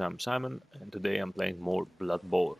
I'm Simon, and today I'm playing more Bloodborne.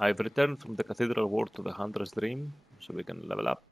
I've returned from the Cathedral Ward to the Hunter's Dream, so we can level up.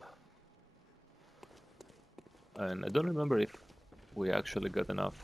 And I don't remember if we actually got enough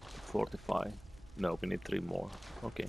to fortify. No, we need three more. Okay.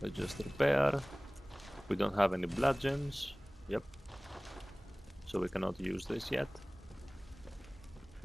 Let's just repair. We don't have any blood gems. Yep. So we cannot use this yet.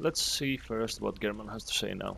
Let's see first what Gehrman has to say now.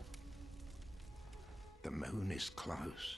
The moon is close.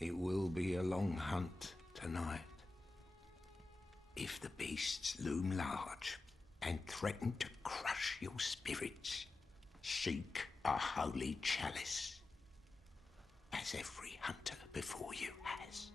It will be a long hunt tonight. If the beasts loom large and threaten to crush your spirits, seek a holy chalice, as every hunter before you has.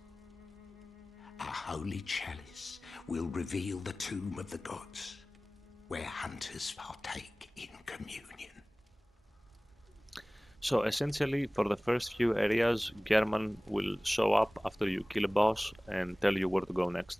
A holy chalice will reveal the tomb of the gods, where hunters partake in communion. So essentially, for the first few areas, Gehrman will show up after you kill a boss and tell you where to go next.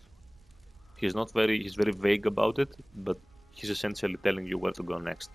He's not very, he's very vague about it, but he's essentially telling you where to go next.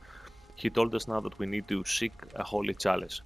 He told us now that we need to seek a holy chalice.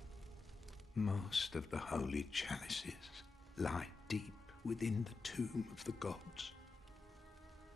Most of the holy chalices lie deep within the tomb of the gods,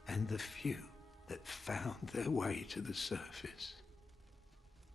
and the few that found their way to the surface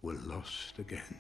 were lost again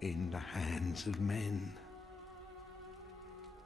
in the hands of men.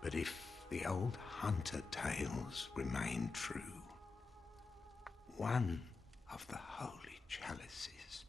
But if the old hunter tales remain true, one of the holy chalices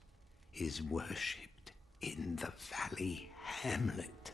is worshipped in the valley hamlet.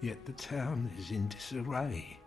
Yet the town is in disarray.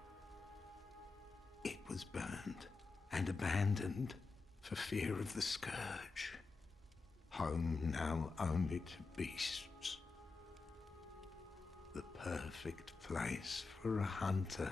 It was burned and abandoned for fear of the scourge. Home now only to beasts. The perfect place for a hunter,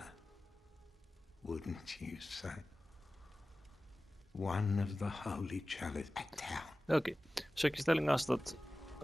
wouldn't you say? One of the holy chalice town. Okay, so he's telling us that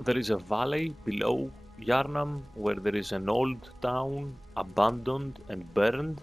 there is a valley below Yharnam where there is an old town abandoned and burned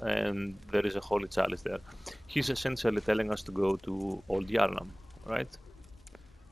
and there is a holy chalice there. He's essentially telling us to go to Old Yharnam, right?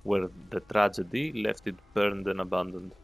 Where the tragedy left it burned and abandoned.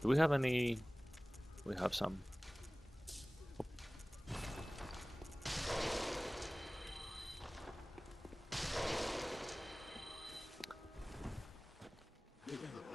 Do we have any... We have some.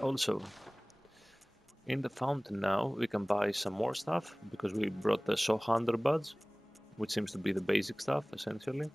Also, in the fountain now, we can buy some more stuff because we brought the Saw Hunter buds, which seems to be the basic stuff essentially.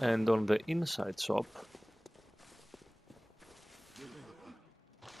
And on the insight shop,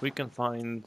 we can find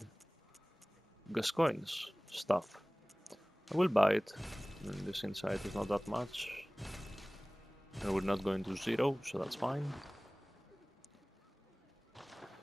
Gascoigne's stuff. I will buy it. And this insight is not that much. And we're not going to zero, so that's fine.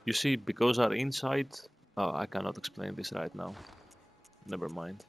You see, because our insight... Oh, I cannot explain this right now. Never mind.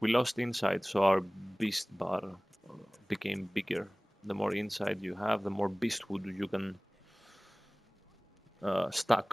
We lost insight, so our beast bar became bigger. The more insight you have, the more beasthood you can uh, stack.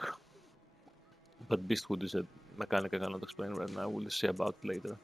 But beasthood is a mechanic I cannot explain right now. We'll see about later.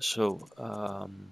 So, um,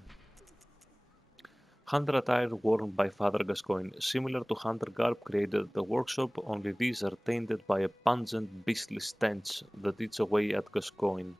Hunter attire worn by Father Gascoigne, similar to hunter garb created at the workshop, only these are tainted by a pungent beastly stench that eats away at Gascoigne.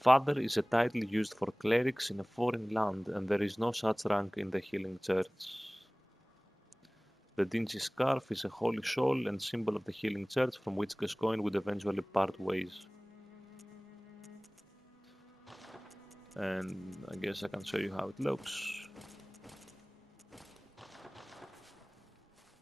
Father is a title used for clerics in a foreign land, and there is no such rank in the Healing Church. The dingy scarf is a holy shawl and symbol of the Healing Church from which Gascoigne would eventually part ways. And I guess I can show you how it looks.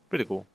Pretty cool.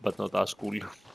But not as cool.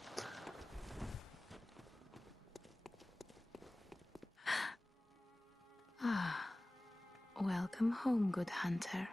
welcome home, good hunter.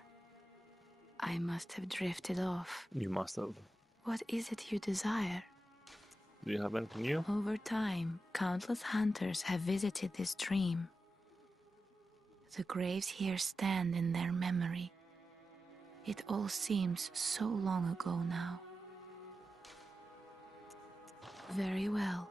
I must have drifted off. You must have. What is it you desire? Do you have anything new? Over time, countless hunters have visited this dream. The graves here stand in their memory. It all seems so long ago now. Very well.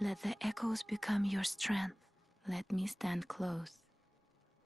Let the echoes become your strength. Let me stand close.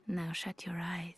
Now shut your eyes.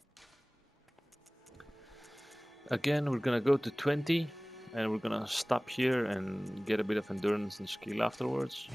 Again, we're gonna go to 20 and we're gonna stop here and get a bit of endurance and skill afterwards.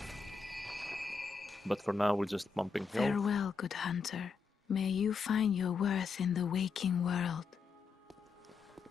But for now, we're just pumping health. Farewell, good hunter. May you find your worth in the waking world.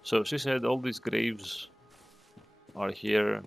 So she said all these graves are here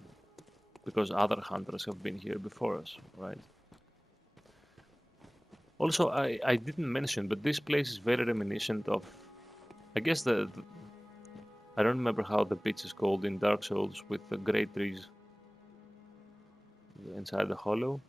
because other hunters have been here before us, right? Also, I, I didn't mention, but this place is very reminiscent of, I guess the, the I don't remember how the beach is called in Dark Souls with the great trees inside the hollow.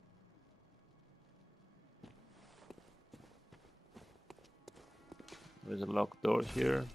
There's a locked door here.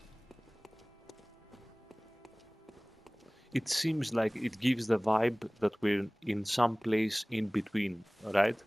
It seems like it gives the vibe that we're in some place in between, right?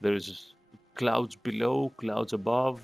There's clouds below, clouds above,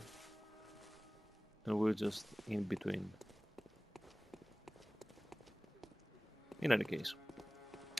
and we're just in between. In any case,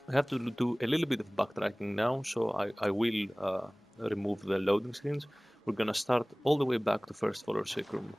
I have to do a little bit of backtracking now, so I, I will uh, remove the loading screens. We're gonna start all the way back to First Sick Room.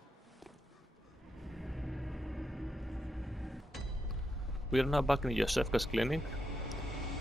We are now back in Iosefka's clinic,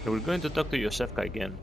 and we're going to talk to Iosefka again.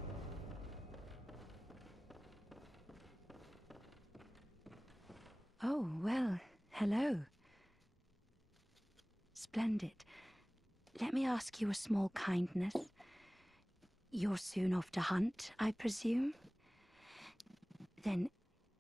Oh, well, hello. Splendid. Let me ask you a small kindness. You're soon off to hunt, I presume? Then,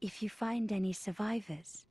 if you find any survivors,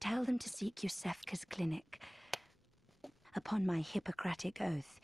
tell them to seek Iosefka's clinic. Upon my Hippocratic oath,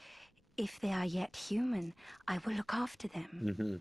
if they are yet human, I will look after them. Mm-hmm.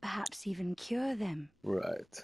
Perhaps even cure them. Right.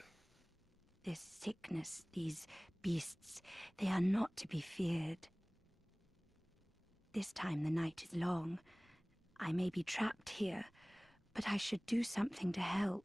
This sickness, these beasts, they are not to be feared. This time the night is long. I may be trapped here, but I should do something to help.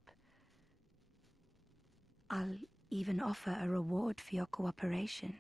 I'll even offer a reward for your cooperation.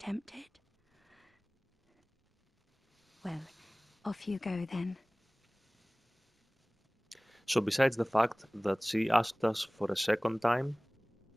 Tempted? Well, off you go then. So besides the fact that she asked us for a second time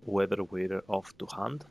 whether we're off to hunt,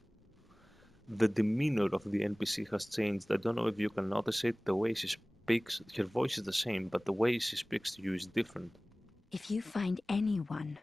the demeanor of the NPC has changed. I don't know if you can notice it. The way she speaks, her voice is the same, but the way she speaks to you is different. If you find anyone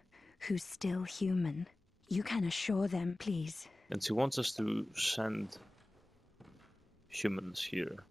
who's still human, you can assure them, please. And she wants us to send humans here.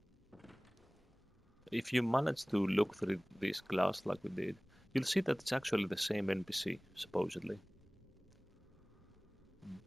If you manage to look through this glass like we did, you'll see that it's actually the same NPC, supposedly.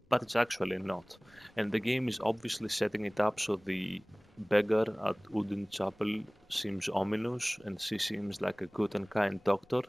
But it's actually not. And the game is obviously setting it up so the beggar at Oedon Chapel seems ominous and she seems like a good and kind doctor.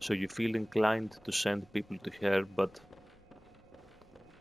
So you feel inclined to send people to her, but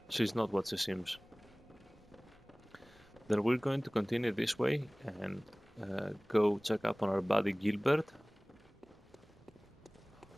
she's not what she seems. Then we're going to continue this way and uh, go check up on our buddy Gilbert.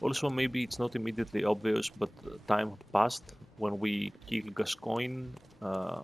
Also, maybe it's not immediately obvious, but time passed. When we kill Gascoigne, uh,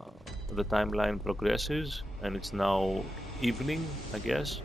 the timeline progresses, and it's now evening, I guess.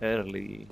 Early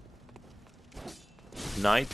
night.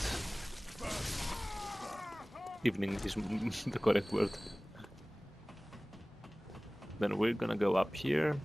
Evening is the correct word. Then we're gonna go up here.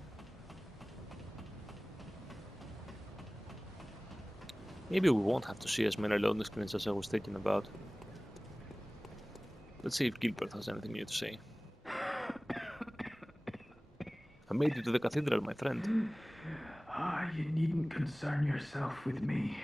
Maybe we won't have to see as many loading screens as I was thinking about. Let's see if Gilbert has anything new to say. I made it to the cathedral, my friend. Ah, you needn't concern yourself with me.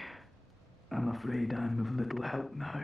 I'm afraid I'm of little help now.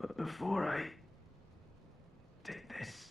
But before I take this,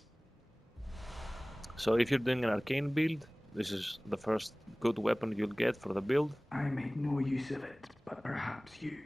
So if you're doing an arcane build, this is the first good weapon you'll get for the build. I make no use of it, but perhaps you.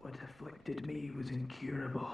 What afflicted me was incurable,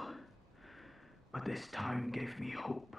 but this town gave me hope.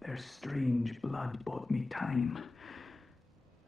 Their strange blood bought me time.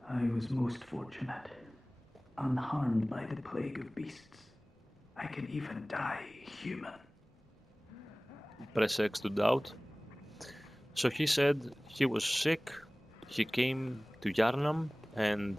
I was most fortunate, unharmed by the plague of beasts. I can even die human. Press X to doubt. So he said he was sick, he came to Yharnam, and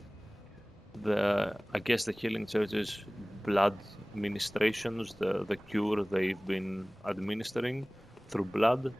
the I guess the healing church's blood ministrations, the the cure they've been administering through blood,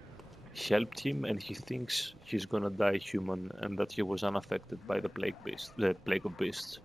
helped him, and he thinks he's gonna die human, and that he was unaffected by the plague beast, the plague of beasts.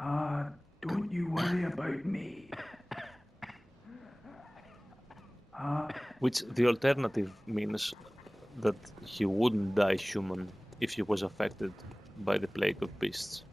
Ah, don't you worry about me. Which the alternative means that he wouldn't die human if he was affected by the plague of beasts.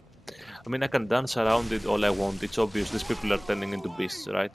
I mean, I can dance around it all I want. It's obvious these people are turning into beasts, right?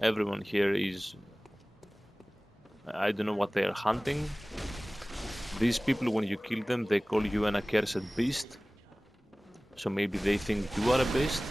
Everyone here is. I don't know what they are hunting. These people, when you kill them, they call you an accursed beast. So maybe they think you are a beast.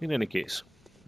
In any case,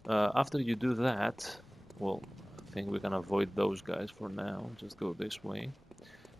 uh, after you do that, well, I think we can avoid those guys for now. Just go this way.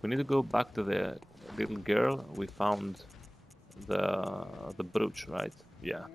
We need to go back to the little girl. We found the the brooch, right? Yeah.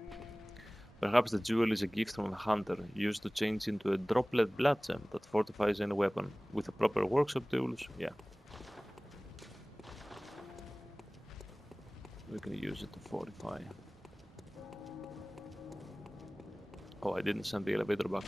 Perhaps the jewel is a gift from the hunter, used to change into a droplet blood gem that fortifies any weapon. With the proper workshop tools, yeah. We can use it to fortify. Oh, I didn't send the elevator back.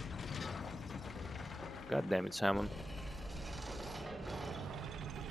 God damn it, Salmon.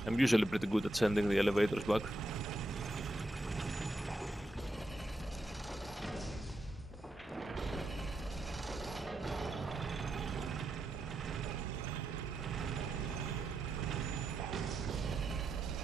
I'm usually pretty good at sending the elevators back.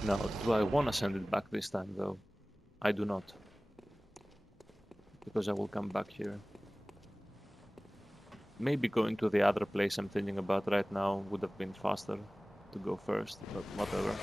Now, do I want to send it back this time though? I do not. Because I will come back here. Maybe going to the other place I'm thinking about right now would have been faster to go first, but whatever.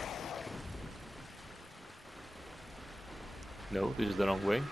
No, this is the wrong way.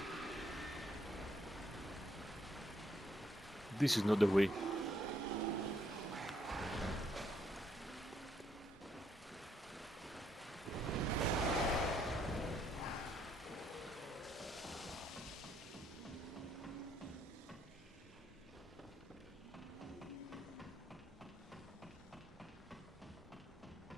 This is not the way.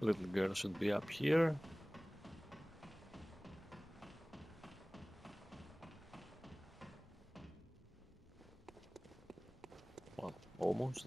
Little girl should be up here. Well, almost.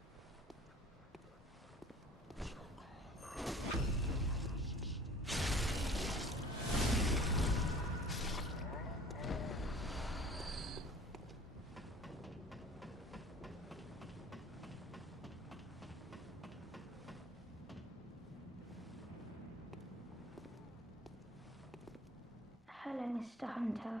Hello, Mr. Hunter.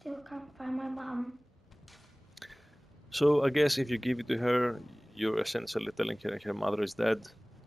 Still can't find my mum. So I guess if you give it to her, you're essentially telling her her mother is dead.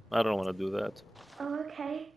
I don't want to do that. Oh, okay.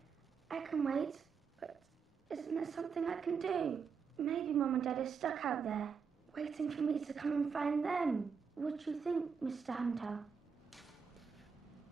I can wait. But isn't there something I can do? Maybe Mum and Dad are stuck out there, waiting for me to come and find them. What do you think, Mr. Hunter?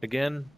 Again,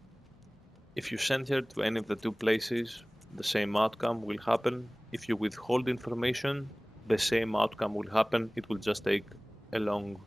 if you send her to any of the two places, the same outcome will happen. If you withhold information, the same outcome will happen. It will just take a long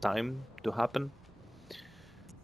time to happen.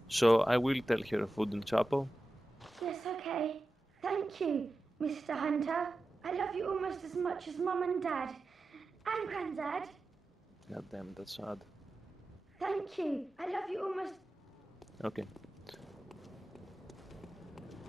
So I will tell her food and chapel. Yes, okay. Thank you, Mr. Hunter. I love you almost as much as Mum and Dad. And Granddad. God damn, that's sad. Thank you. I love you almost. Okay.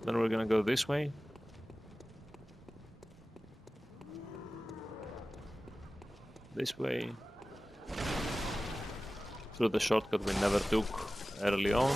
Then we're gonna go this way. This way. Through the shortcut we never took early on.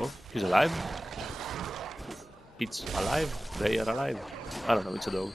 Oh, he's alive? It's alive? They are alive. I don't know, it's a dog.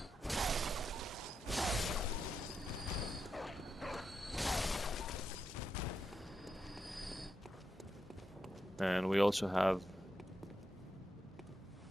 And we also have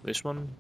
this one.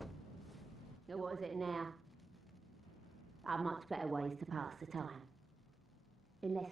So what is it now? Are much better ways to pass the time. Unless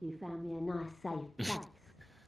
you found me a nice safe place.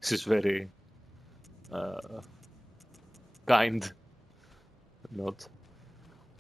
This is very uh, kind. Not.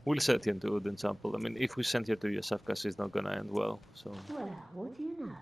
We'll set you into Oedon Chapel. I mean, if we send you to Iosefka's, it's not gonna end well, so... Well, what do you know?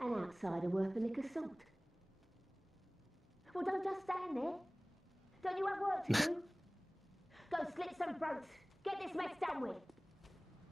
An outsider worth a lick of salt. Well, don't just stand there. Don't you have work to do? Go slit some throats. Get this mess done with.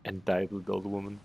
Entitled old woman.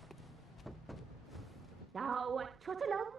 Trot along.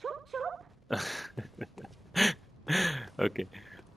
Chop chop. okay.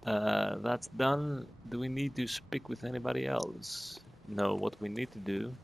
Uh, that's done. Do we need to speak with anybody else? No, what we need to do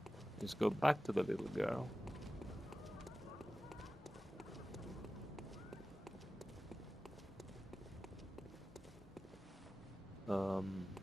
is go back to the little girl. Um,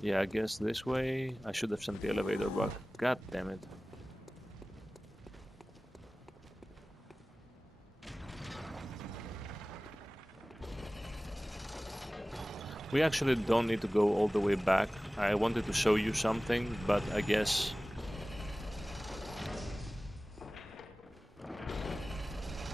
yeah, I guess this way. I should have sent the elevator back. God damn it. We actually don't need to go all the way back. I wanted to show you something, but I guess...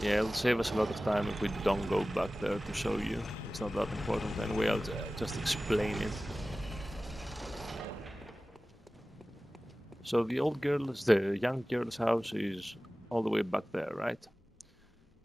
Yeah, it'll save us a lot of time if we don't go back there to show you. It's not that important anyway, I'll just explain it. So the old girl's, the young girl's house is all the way back there, right?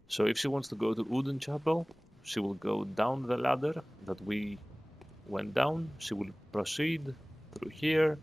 So if she wants to go to Oedon Chapel, she will go down the ladder that we went down, she will proceed through here,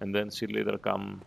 and then she'll either come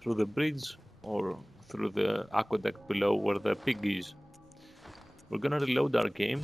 through the bridge or through the aqueduct below where the pig is. We're gonna reload our game.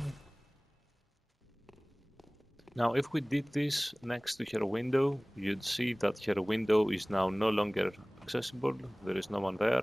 Now, if we did this next to her window, you'd see that her window is now no longer accessible. There is no one there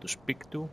to speak to.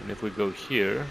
And if we go here,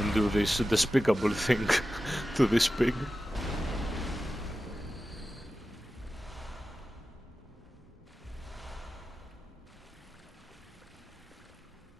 and do this despicable thing to this pig.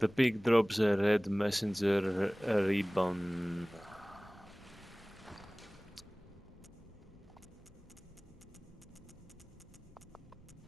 The pig drops a red messenger ribbon.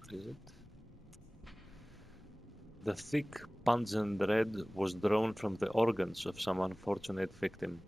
What is it? The thick, pungent red was drawn from the organs of some unfortunate victim.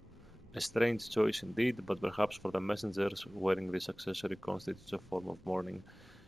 A strange choice indeed, but perhaps for the messengers, wearing this accessory constitutes a form of mourning.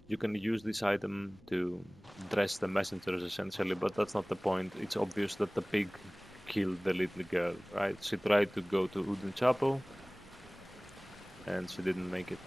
You can use this item to dress the messengers essentially, but that's not the point. It's obvious that the pig killed the little girl, right? She tried to go to Oedon Chapel, and she didn't make it.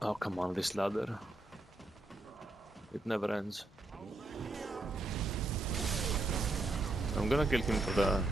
Oh, come on, this ladder. It never ends. I'm gonna kill him for the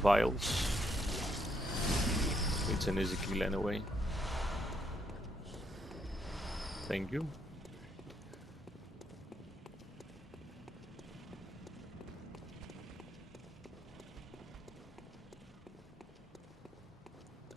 vials. It's an easy kill anyway. Thank you.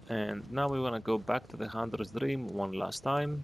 And now we want to go back to the Hunter's Dream one last time.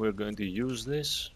We're going to use this.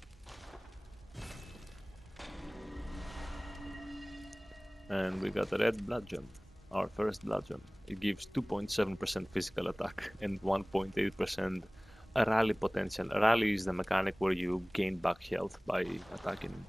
And we got a red blood gem our first blood gem. It gives 2.7% physical attack and 1.8% rally potential. Rally is the mechanic where you gain back health by attacking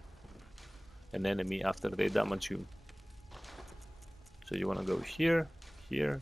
an enemy after they damage you. So you want to go here, here.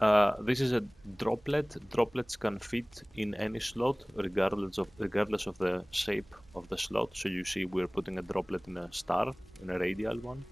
Uh, this is a droplet. Droplets can fit in any slot regardless of regardless of the shape of the slot. So you see we're putting a droplet in a star, in a radial one.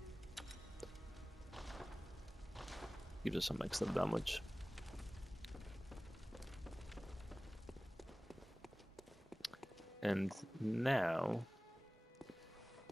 gives us some extra damage. And now,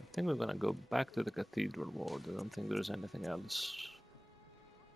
I think we're gonna go back to the cathedral ward. I don't think there's anything else.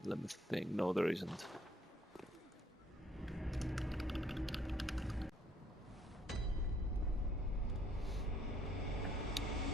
Let me think. No, there isn't.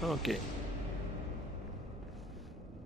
Okay.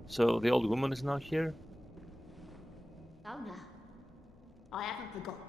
So the old woman is now here? Oh no. I haven't forgotten.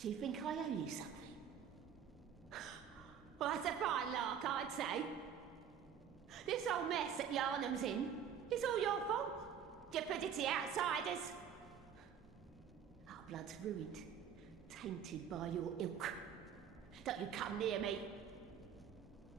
Do you think I owe you something? Well, that's a fine lark, I'd say. This old mess that Yharnam's in, is all your fault. Stupidity outsiders. Our blood's ruined, tainted by your ilk. Don't you come near me.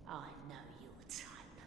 I know your type.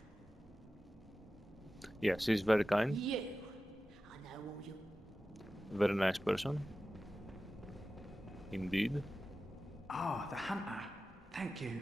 Yes, he's very kind, You. I know all your very nice person. Indeed. Ah, the hunter. Thank you.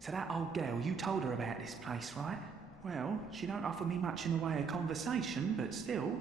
So that old girl, you told her about this place, right? Well, she don't offer me much in the way of conversation, but still,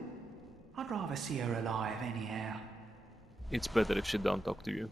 I'd rather see her alive anyhow. It's better if she don't talk to you.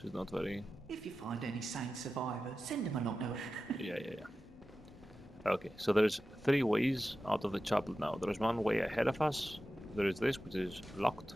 She's not very... If you find any sane survivor, send them a knock note. Yeah, yeah, yeah. Okay, so there's three ways out of the chapel now. There's one way ahead of us. There is this, which is locked.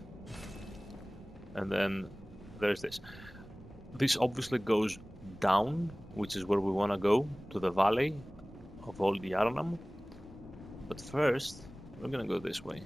And then there's this. This obviously goes down, which is where we want to go, to the valley of Old Yharnam. But first, we're gonna go this way.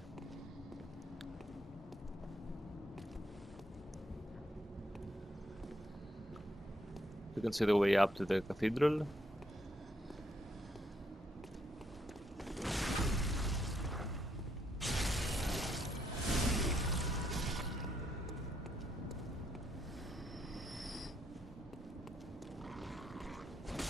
You can see the way up to the cathedral.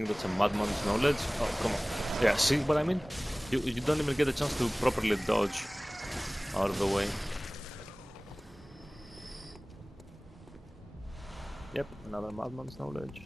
Think that's a madman's knowledge. Oh, come on. Yeah, see what I mean? You, you don't even get a chance to properly dodge out of the way. Yep, another madman's knowledge.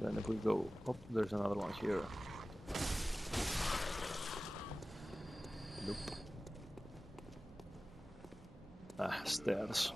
Then if we go up, there's another one here. Nope. Ah, stairs.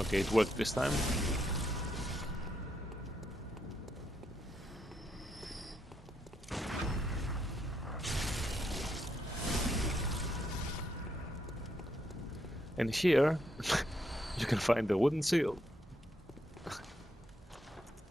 Okay, it worked this time. And here, you can find the wooden seal.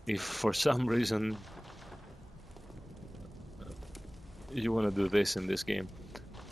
if for some reason you want to do this in this game.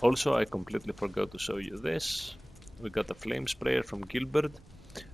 Also, I completely forgot to show you this. We got the flame sprayer from Gilbert,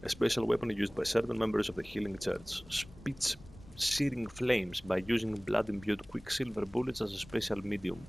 a special weapon used by certain members of the Healing Church. Spits searing flames by using blood-imbued quicksilver bullets as a special medium.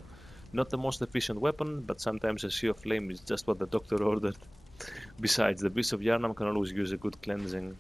Not the most efficient weapon, but sometimes a sea of flame is just what the doctor ordered. Besides, the Beast of Yharnam can always use a good cleansing.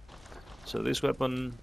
So this weapon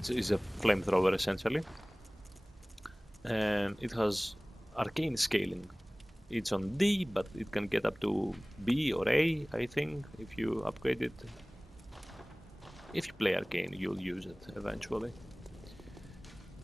is- is a flamethrower essentially. And it has arcane scaling. It's on D, but it can get up to B or A, I think, if you upgrade it. If you play arcane, you'll use it eventually.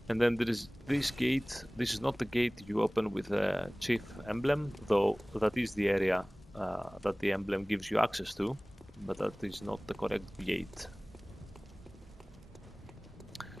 And then there is this gate. This is not the gate you open with a chief emblem, though that is the area uh, that the emblem gives you access to, but that is not the correct gate.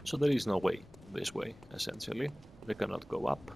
So there is no way this way, essentially. We cannot go up.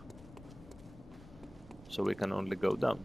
So we can only go down.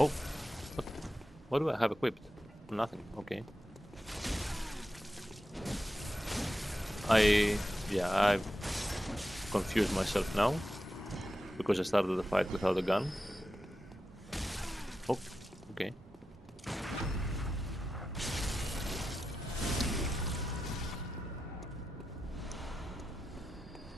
Oh, what, what do I have equipped? Nothing, okay. I, yeah, I've confused myself now because I started the fight without a gun.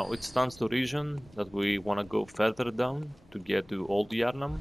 Now it stands to reason that we want to go further down to get to Old Yharnam,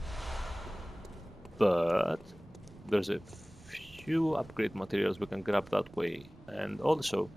but there's a few upgrade materials we can grab that way, and also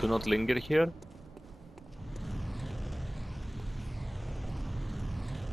do not linger here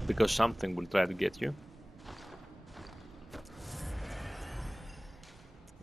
because something will try to get you.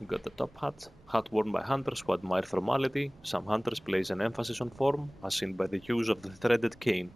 We got the top hat, hat worn by hunters who admire formality. Some hunters place an emphasis on form, as seen by the use of the threaded cane.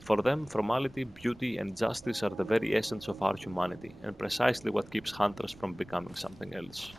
For them, formality, beauty, and justice are the very essence of our humanity, and precisely what keeps hunters from becoming something else.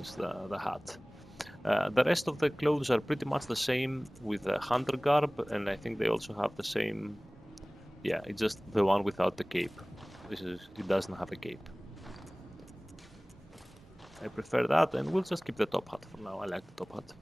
Is the, the hat. Uh, the rest of the clothes are pretty much the same with the hunter garb, and I think they also have the same. Yeah, it's just the one without the cape. This is it doesn't have a cape. I prefer that, and we'll just keep the top hat for now. I like the top hat.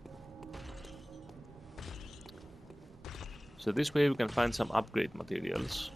So this way we can find some upgrade materials.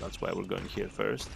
That's why we're going here first.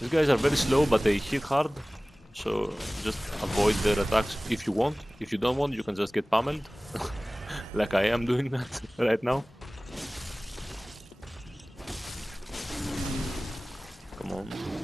These guys are very slow, but they hit hard. So just avoid their attacks if you want. If you don't want, you can just get pummeled. like I am doing that right now. On.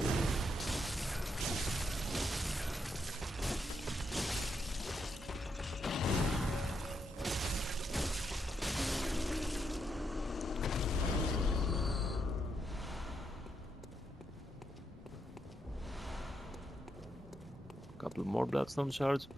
couple more bloodstone shards.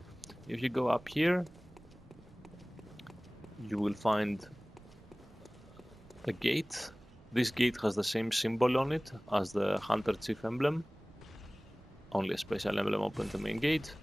If you go up here, you will find the gate. This gate has the same symbol on it as the Hunter Chief emblem. Only a special emblem opens the main gate.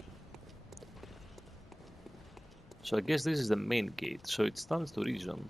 So I guess this is the main gate, so it stands to reason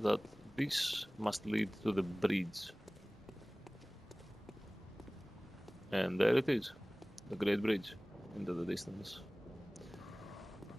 that this must lead to the bridge. And there it is, the Great Bridge into the distance.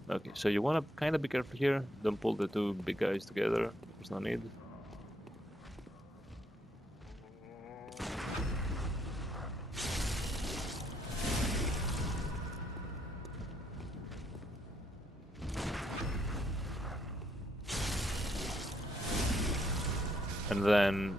Okay, so you want to kind of be careful here. Don't pull the two big guys together. There's no need.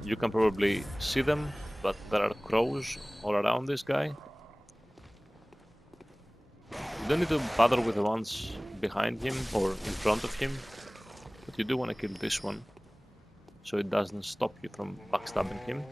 You can probably see them, but there are crows all around this guy. You don't need to bother with the ones behind him or in front of him, but you do want to kill this one, so it doesn't stop you from backstabbing him.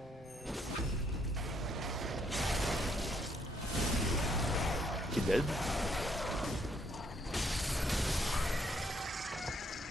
He dead?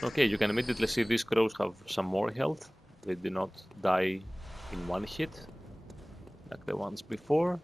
Okay, you can immediately see these crows have some more health. They do not die in one hit, like the ones before.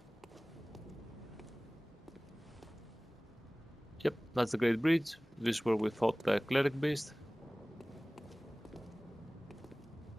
Yep, that's the Great Bridge. This is where we fought the Cleric Beast.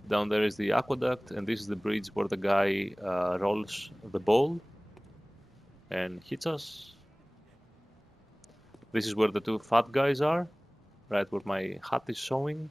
Down there is the Aqueduct, and this is the bridge where the guy uh, rolls the ball and hits us. This is where the two fat guys are, right where my hat is showing.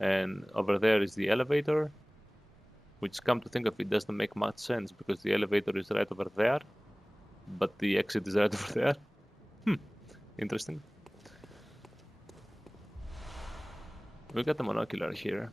And over there is the elevator, which come to think of it doesn't make much sense because the elevator is right over there, but the exit is right over there. Hmm, interesting. We got the monocular here.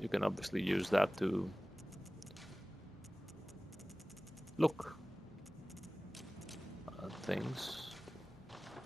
You can obviously use that to look at things.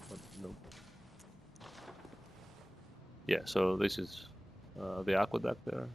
But no. Yeah, so this is uh, the aqueduct there.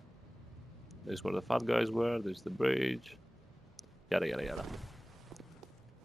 This is where the fat guys were. This is the bridge. Yada yada yada.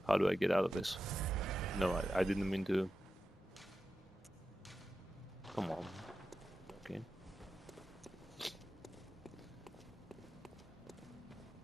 How do I get out of this? No, I, I didn't mean to. Come on. Okay.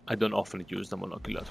I don't often use the monocular.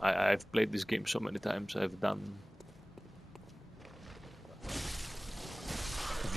I, I've played this game so many times. I've done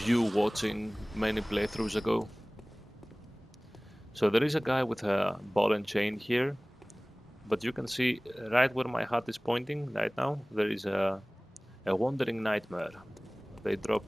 view watching many playthroughs ago. So there is a guy with a ball and chain here, but you can see right where my hat is pointing right now, there is a, a wandering nightmare. They drop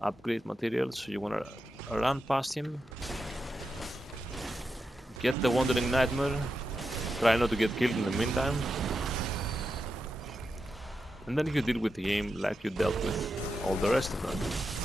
upgrade materials, so you wanna run past him, get the wandering nightmare, try not to get killed in the meantime, and then you deal with him like you dealt with all the rest of them.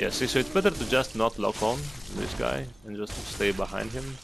Yeah, see, so it's better to just not lock on this guy and just stay behind him.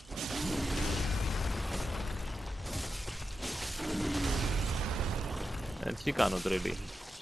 And he cannot really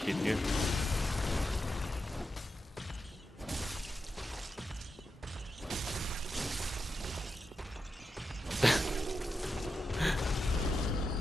hit you.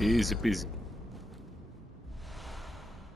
Easy peasy.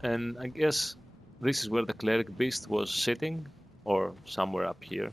And I guess this is where the cleric beast was sitting, or somewhere up here,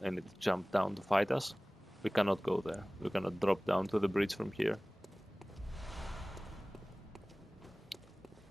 and it jumped down to fight us. We cannot go there. We cannot drop down to the bridge from here.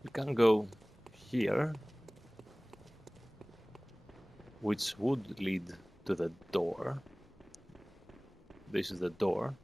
We can go here, which would lead to the door. This is the door,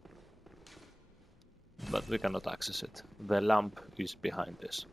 but we cannot access it. The lamp is behind this.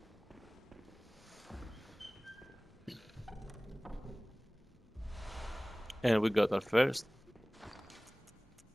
And we got our first.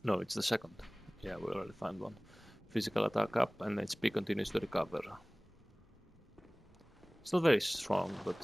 No, it's the second. Yeah, we already found one. Physical attack up and HP continues to recover. It's not very strong, but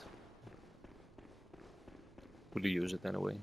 we'll use it anyway.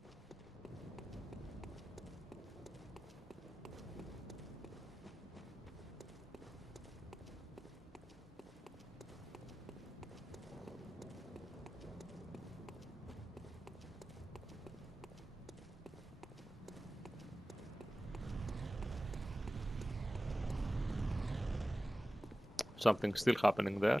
Something still happening there.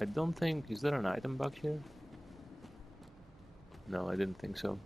I don't think... Is there an item back here? No, I didn't think so.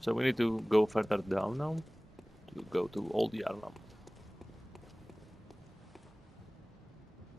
So we need to go further down now to go to Old Yharnam.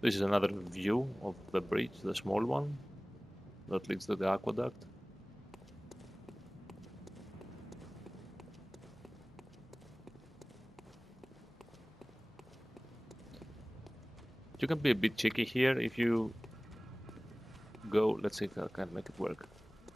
This is another view of the bridge, the small one that leads to the aqueduct. You can be a bit cheeky here if you go, let's see if I can make it work.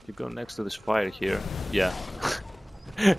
If you go next to this fire here, yeah.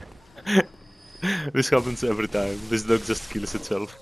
this happens every time. This dog just kills itself.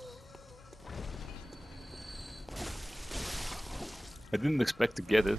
I didn't expect to get it.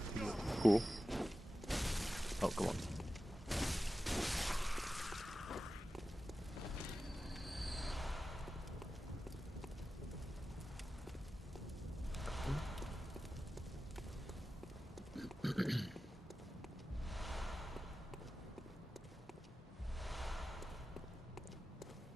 Cool. Oh, come on.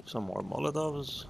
Some more Molotovs.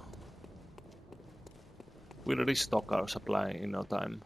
We'll restock our supply in no time.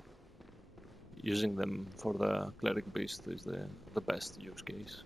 Using them for the cleric beast is the, the best use case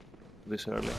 this early.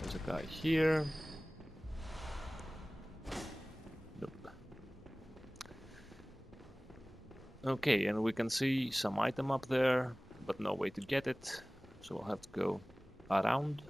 There's a guy here. Nope. Okay, and we can see some item up there, but no way to get it. So we'll have to go around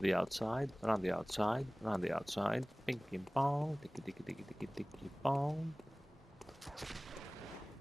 the outside, around the outside, around the outside. Ping ping pong, tiki tiki tiki tiki tiki pong.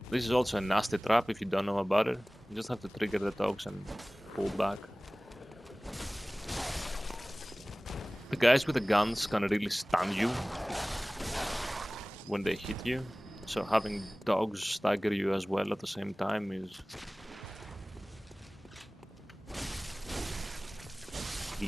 This is also a nasty trap if you don't know about it. You just have to trigger the dogs and pull back. The guys with the guns can really stun you when they hit you. So having dogs stagger you as well at the same time is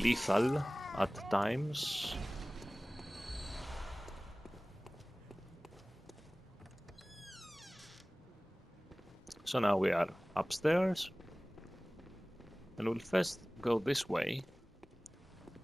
lethal at times. So now we are upstairs. And we'll first go this way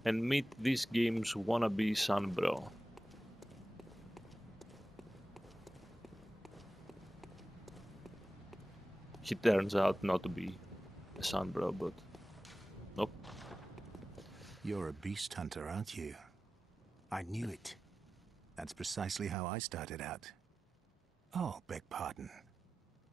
and meet this game's wannabe Sunbro. He turns out not to be a Sunbro, but. You're a beast hunter, aren't you? I knew it. That's precisely how I started out. Oh, beg pardon.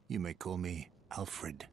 You may call me Alfred.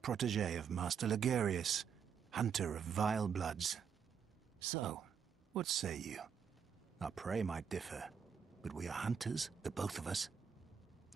Protege of Master Logarius, hunter of vile bloods. So, what say you? Our prey might differ, but we are hunters, the both of us.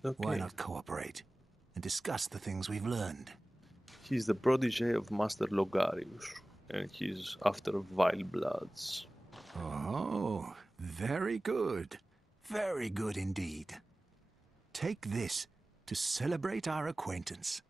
Okay. Why not cooperate and discuss the things we've learned? He's the protege of Master Logarius, and he's after vile bloods. Oh, very good. Very good indeed. Take this to celebrate our acquaintance.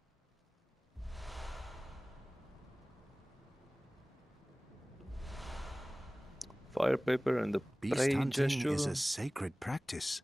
Fire paper and the Beast hunting gesture. is a sacred practice.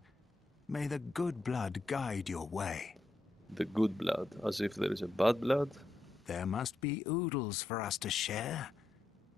May the good blood guide your way. The good blood, as if there is a bad blood. There must be oodles for us to share.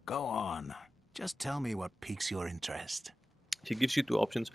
Go on. Just tell me what piques your interest. He gives you two options.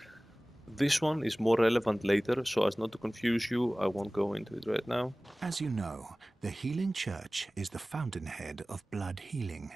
This one is more relevant later, so as not to confuse you, I won't go into it right now. As you know, the Healing Church is the fountainhead of blood healing.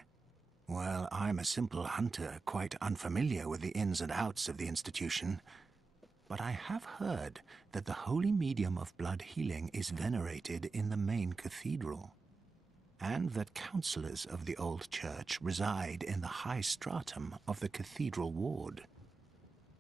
Well, I'm a simple hunter, quite unfamiliar with the ins and outs of the institution. But I have heard that the holy medium of blood healing is venerated in the main cathedral, and that counselors of the old church reside in the high stratum of the cathedral ward.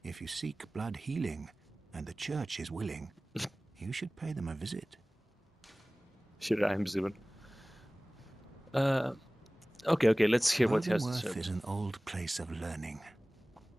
If you seek blood healing, and the church is willing, you should pay them a visit. She rhymes even. Uh, okay, okay, let's hear what he has to Byrgenwerth say. is an old place of learning,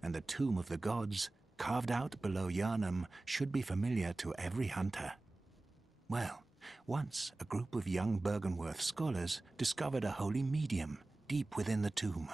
and the tomb of the gods, carved out below Yharnam, should be familiar to every hunter. Well, once a group of young Byrgenwerth scholars discovered a holy medium deep within the tomb.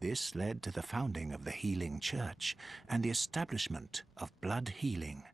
This led to the founding of the Healing Church and the establishment of blood healing.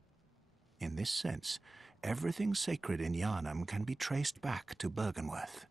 In this sense, everything sacred in Yharnam can be traced back to Byrgenwerth.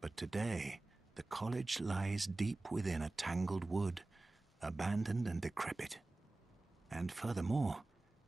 But today, the college lies deep within a tangled wood, abandoned and decrepit. And furthermore,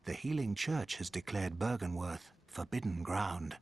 the Healing Church has declared Byrgenwerth forbidden ground.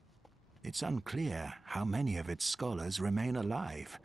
It's unclear how many of its scholars remain alive,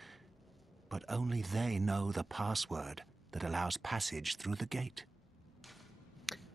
but only they know the password that allows passage through the gate.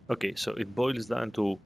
Okay, so it boils down to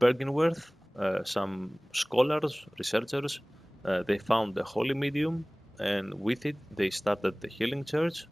Byrgenwerth, uh, some scholars, researchers, uh, they found the holy medium, and with it they started the healing church,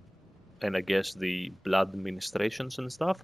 and I guess the blood ministrations and stuff.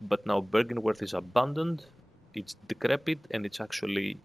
But now Byrgenwerth is abandoned, it's decrepit, and it's actually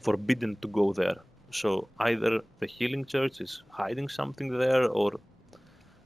forbidden to go there. So either the healing church is hiding something there, or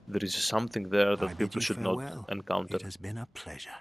there is something there that bid people should farewell. not encounter. It has been a pleasure.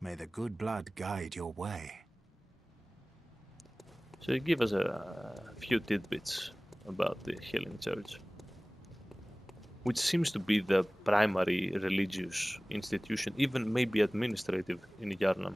May the good blood guide your way. So you give us a few tidbits about the Healing Church, which seems to be the primary religious institution, even maybe administrative in Yharnam.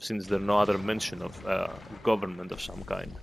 Since there's no other mention of uh, government of some kind.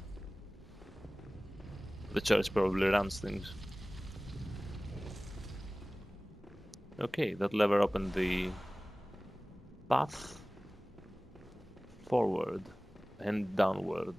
The church probably runs things. Okay, that lever opened the path forward and downward.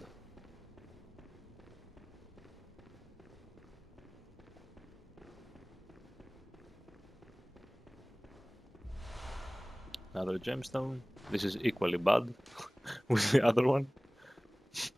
Another gemstone. This is equally bad with the other one.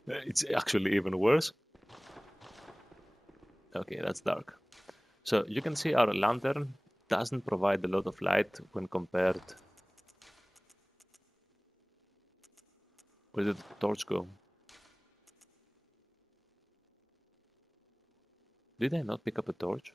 Uh, it's actually even worse. Okay, that's dark. So you can see our lantern doesn't provide a lot of light when compared Where did the torch go? Did I not pick up a torch?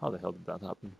How the hell did that happen?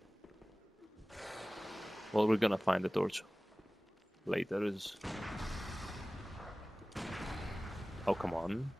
Well, we're gonna find the torch. Later is... Oh, come on.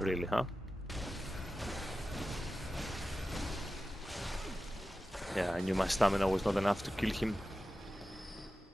Really, huh? Yeah, I knew my stamina was not enough to kill him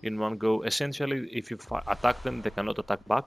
in one go. Essentially, if you attack them, they cannot attack back,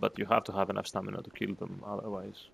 but you have to have enough stamina to kill them, otherwise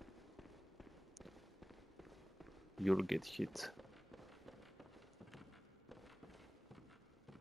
you'll get hit.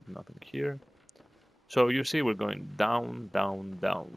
Nothing here. So you see we're going down, down, down.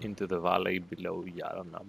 Into the valley below Yharnam.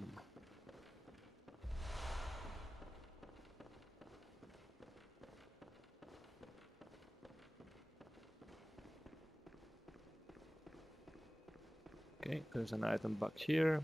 Okay, there's an item back here.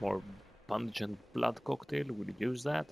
More pungent blood cocktail, we'll use that.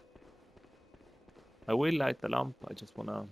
I will light the lamp, I just wanna...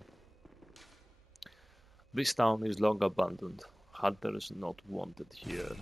This town is long abandoned. Hunters not wanted here.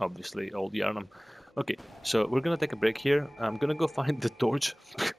Obviously, old Yharnam. Okay, so we're gonna take a break here. I'm gonna go find the torch.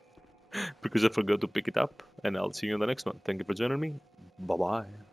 because I forgot to pick it up, and I'll see you in the next one. Thank you for joining me. Bye bye.